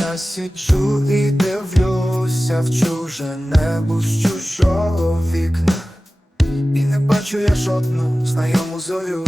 Я сиджу і дивлюся в чуже небо з чужого вікна, і не бачу я жодну знайому зорю.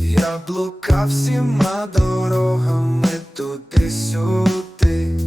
Я блукав всіма дорогами туди-сюди,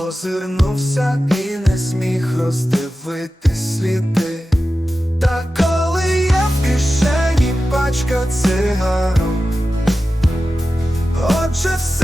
озирнувся і не зміг роздивитись сліди. Та коли є в кишені пачка цигарок Отже, все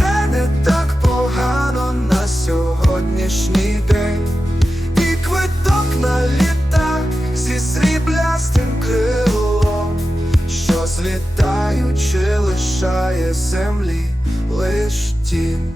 що лишає землі лиш тінь.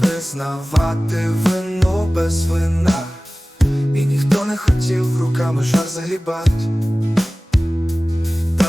Признавати вину без вина, і ніхто не хотів руками жар загрібати,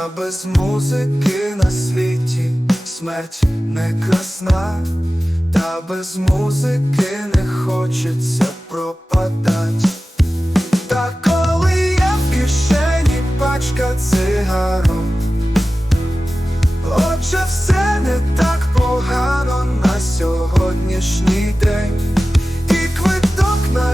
та без музики на світі. Смерть не красна, та без музики не хочеться пропадать. Та коли я в кишені пачка цигарок. Отже, все не так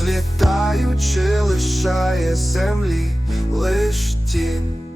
злітаючи лишає землі лиш тінь.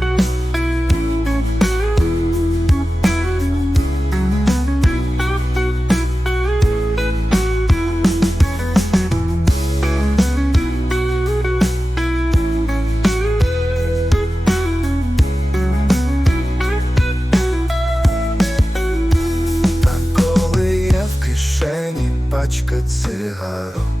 пачка цигарок.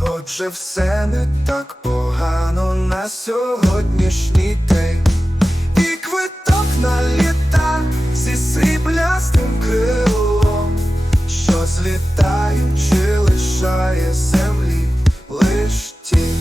Отже, все не так погано на сьогоднішній день. І квиток на літа зі сріблястим крилом, що злітає, чи лишає землі лиш ті.